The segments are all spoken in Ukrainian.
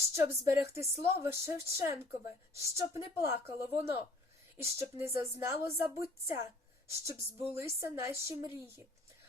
щоб зберегти слово Шевченкове, щоб не плакало воно, і щоб не зазнало забуття, щоб збулися наші мрії.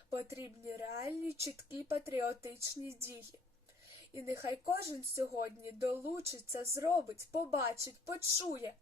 Потрібні реальні, чіткі патріотичні дії. І нехай кожен сьогодні долучиться, зробить, побачить, почує.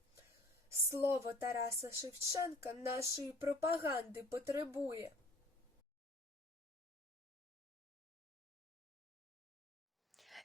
Слово Тараса Шевченка нашої пропаганди потребує.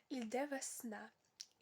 Іде весна,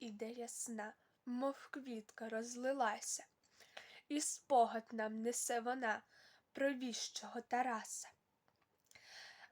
іде ясна, мов квітка розлилася, і спогад нам несе вона про віщого Тараса.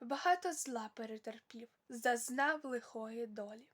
Багато зла перетерпів, зазнав лихої долі.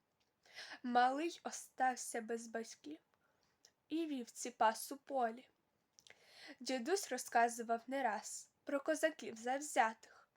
Малий остався без батьків і вівці пас у полі. Дідусь розказував не раз про козаків завзятих,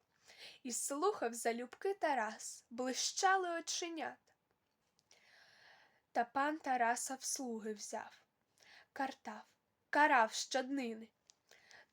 і слухав залюбки Тарас, блищали оченята. Та пан Тараса в слуги взяв, картав, карав щоднини.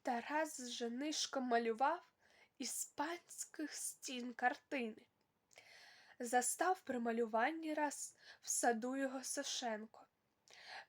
Тарас з женишком малював із панських стін картини. Застав при малюванні раз в саду його Сошенко.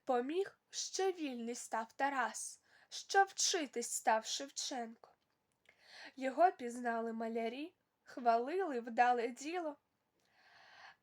Поміг, що вільний став Тарас, що вчитись став Шевченко. Його пізнали малярі, хвалили вдале діло,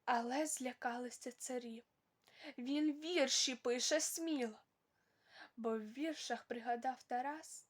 але злякалися царі. Він вірші пише сміло, бо в віршах пригадав Тарас,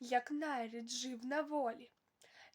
як нарід жив на волі,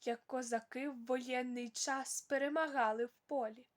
як козаки в воєнний час перемагали в полі,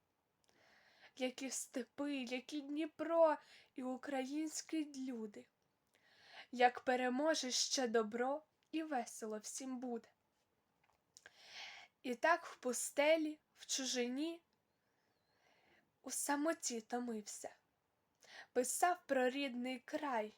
які степи, які Дніпро і українські люди, як переможе ще добро і весело всім буде. І так в пустелі, в чужині, у самоті томився, писав про рідний край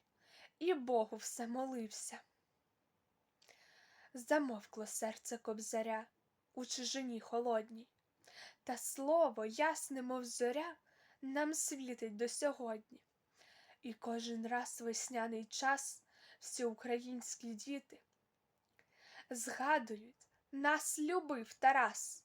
і Богу все молився. Замовкло серце кобзаря у чужині холодній, та слово, ясне, мов зоря, нам світить до сьогодні. І кожен раз весняний час всі українські діти згадують, нас любив Тарас,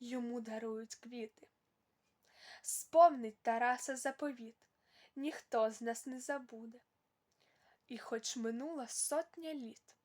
йому дарують квіти. Сповнить Тараса заповіт, ніхто з нас не забуде. І хоч минула сотня літ,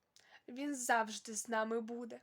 він завжди з нами буде.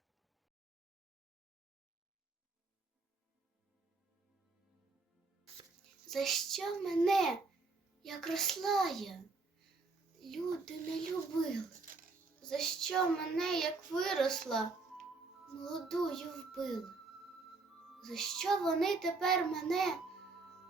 За що мене, як росла я, люди не любили? За що мене, як виросла, молодою вбили? За що вони тепер мене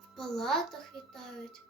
в палатах вітають,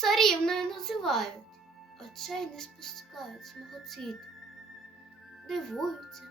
царівною називають, очей не спускають з мого цвіту? Дивуються,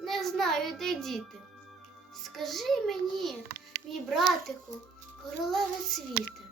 не знаю, де діти. Скажи мені, мій братику, королеве цвіте,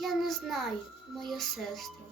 я не знаю, моя сестра,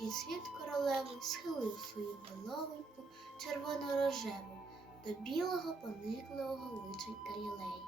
і цвіт королеви схилив свою головоньку червоно-рожеву до білого поникливого личенька лілеї,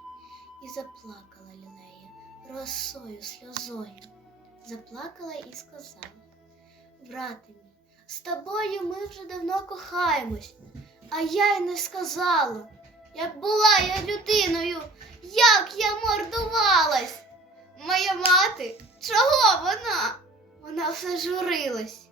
і заплакала лілея росою, сльозою, заплакала і сказала: Брате мій, з тобою ми вже давно кохаємось, а я й не сказала. Як була я людиною, як я мордувалась. Моя мати, чого вона? Вона все журилась.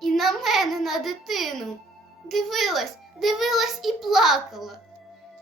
І на мене, на дитину. Дивилась, дивилась і плакала.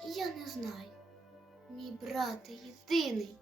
Я не знаю, мій брате єдиний,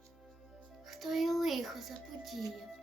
хто і лихо заподіяв.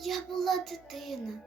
Я була дитина,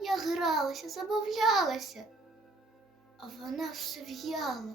я гралася, забавлялася, а вона все в'яла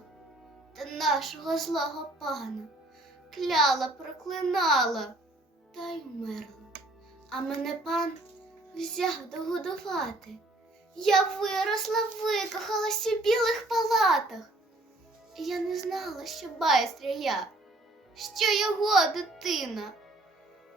та нашого злого пана кляла, проклинала та й вмерла. А мене пан взяв догодувати. Я виросла, викохалась у білих палатах. Я не знала, що байстря я, що його дитина.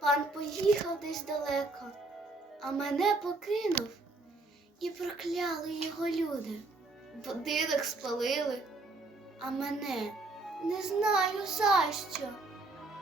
Пан поїхав десь далеко, а мене покинув, і прокляли його люди. Будинок спалили а мене не знаю за що.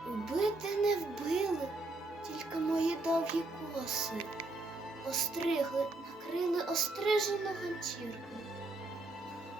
Убити не вбили, тільки мої довгі коси. Остригли, накрили острижену ганчіркою.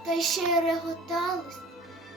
Та ще й реготались,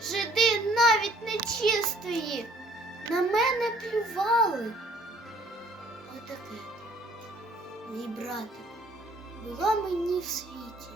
жиди навіть нечистої, на мене плювали. Отаке. Мій братик, було мені в світі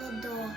молодого,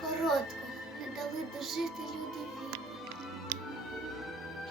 короткого, не дали дожити люди вік.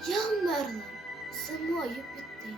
Я вмерла зимою під тим,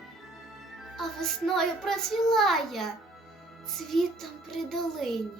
а весною процвіла я цвітом при долині,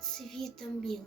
цвітом білим,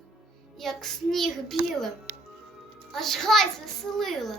як сніг білим, аж гай звеселила.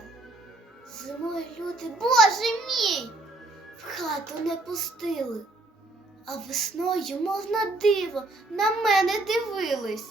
Зимою люди, Боже мій, в хату не пустили, а весною, мов на диво, на мене дивились.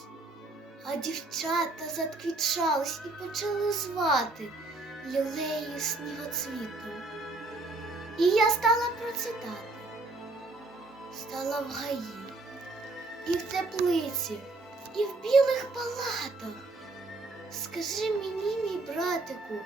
А дівчата затквітчались і почали звати лілею снігоцвітом. І я стала процвітати, стала в гаї, і в теплиці, і в білих палатах. Скажи мені, мій братику,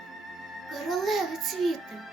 королеви цвіти,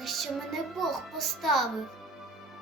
на що мене Бог поставив,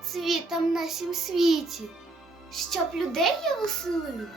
цвітом на сім світі, щоб людей я веселила,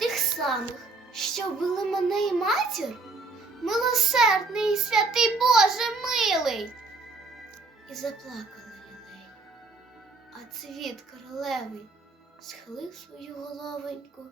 тих самих, що били мене і матір, милосердний і святий Боже милий. І заплакала лілея, а цвіт королевий схилив свою головоньку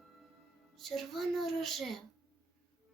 червоно рожев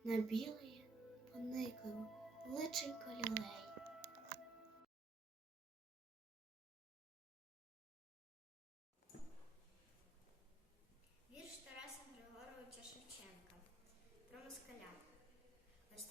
на білої поникливо личенько лілей.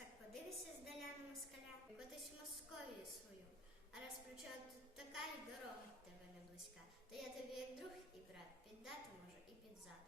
Так подивися здаля на москаля, котись Московію свою. А раз причого тут така й дорога тебе не близька, то я тобі як друг і брат піддати можу і підзад.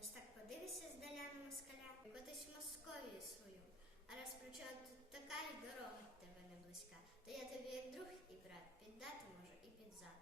Ось так подивися здаля на москаля, котись Московію свою. А раз причого тут така й дорога тебе не близька, то я тобі як друг і брат піддати можу і під зад.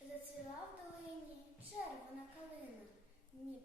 Зацвіла в долині червона калина,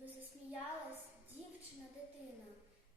ніби засміялась дівчина дитина.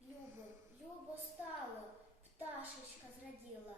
Любо, любо стало, пташечка зраділа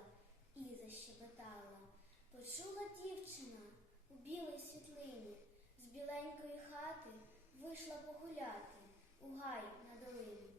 і защебетала. Почула дівчина у білій світлині, з біленької хати вийшла погуляти у гай на долині.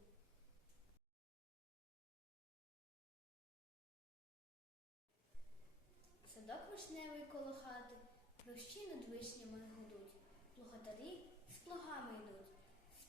Садок вишневий коло хати, Рощі над вишнями гудуть, плугатарі з плугами йдуть,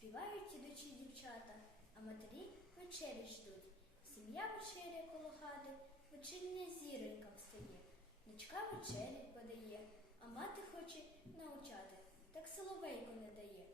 співають ідучі дівчата, а матері вечері ждуть. Сім'я вечеря коло хати, вечірня зіронька встає. Дочка вечері подає, а мати хоче научати, так соловейко не дає.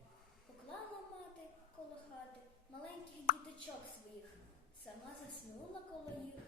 Поклала мати коло хати маленьких діточок своїх, сама заснула коло їх.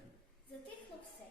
Затихло все,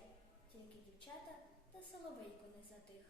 тільки дівчата та соловейко не затих.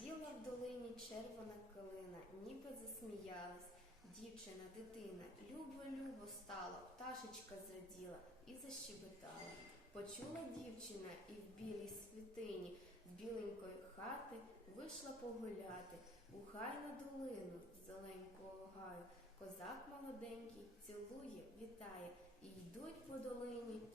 Зацвіла в долині червона калина, ніби засміялась. Дівчина, дитина, любо-любо стало, пташечка зраділа і защебетала. Почула дівчина і в білій світині з біленької хати вийшла погуляти у гай на долину зеленького гаю. Козак молоденький цілує, вітає, і йдуть по долині,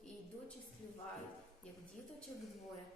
і йдуть і співають, як діточок двоє.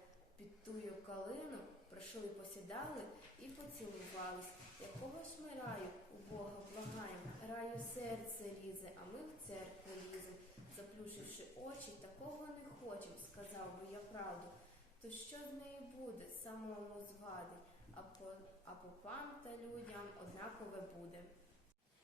Під тую калину прийшли, посідали і поцілувались. Якогось ми раю у Бога благаємо, раю серце лізе, а ми в церкву лізем. Заплющивши очі, такого не хочем, сказав би я правду. То що з неї буде, самому згади, а, по, а попам та людям однакове буде.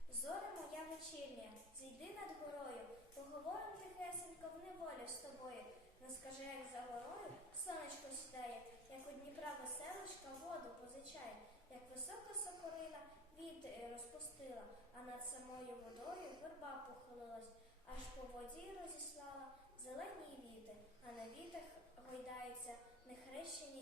Зоре моя вечірня, зійди над горою, поговорим тихесенько в неволі з тобою. Не скажи, як за горою сонечко сідає, як у Дніпра веселочка воду позичає, як висока сокорина віти розпустила, а над самою водою верба похилилась, аж по воді розіслала зелені віти, а на вітах гойдаються нехрещені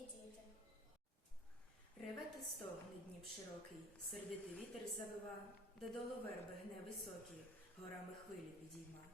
діти. Реве та стогне Дніп широкий, сердитий вітер завива, де долу верби гне високі, горами хвилі підійма.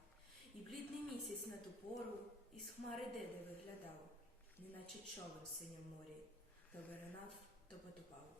І блідний місяць на ту пору із хмари деде виглядав, неначе човен в синім морі, то виринав, то потопав.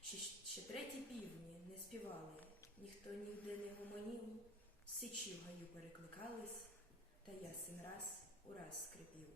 Ще, ще треті півні не співали, ніхто ніде не гомонів, січі в гаю перекликались, та ясен раз ураз скрипів.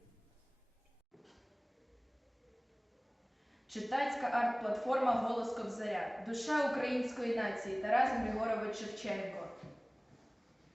Читацька арт-платформа Голос Кобзаря. Душа української нації Тарас Григорович Шевченко.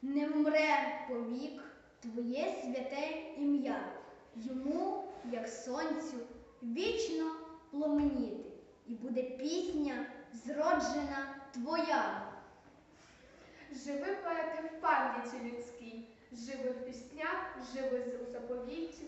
не вмре повік твоє святе ім'я, йому, як сонцю, вічно пломеніти, і буде пісня зроджена твоя. Живи поети в пам'яті людській, живи в піснях, живи у заповіті,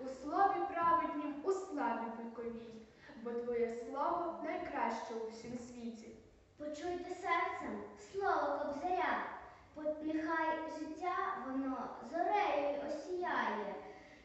у слові праведнім, у славі віковій, бо твоє слово найкраще у всім світі. Почуйте серцем слово кобзаря, бо нехай життя воно зорею осіяє.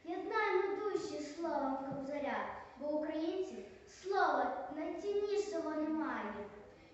Єднаймо душі словом кобзаря, бо українців слова найціннішого немає.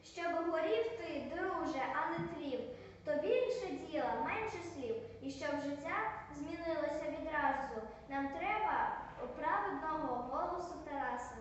Щоб горів ти, друже, а не тлів, то більше діла, менше слів, і щоб життя змінилося відразу, нам треба праведного голосу Тараса.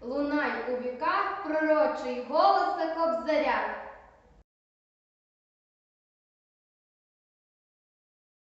Лунай у віках пророчий голоса кобзаря.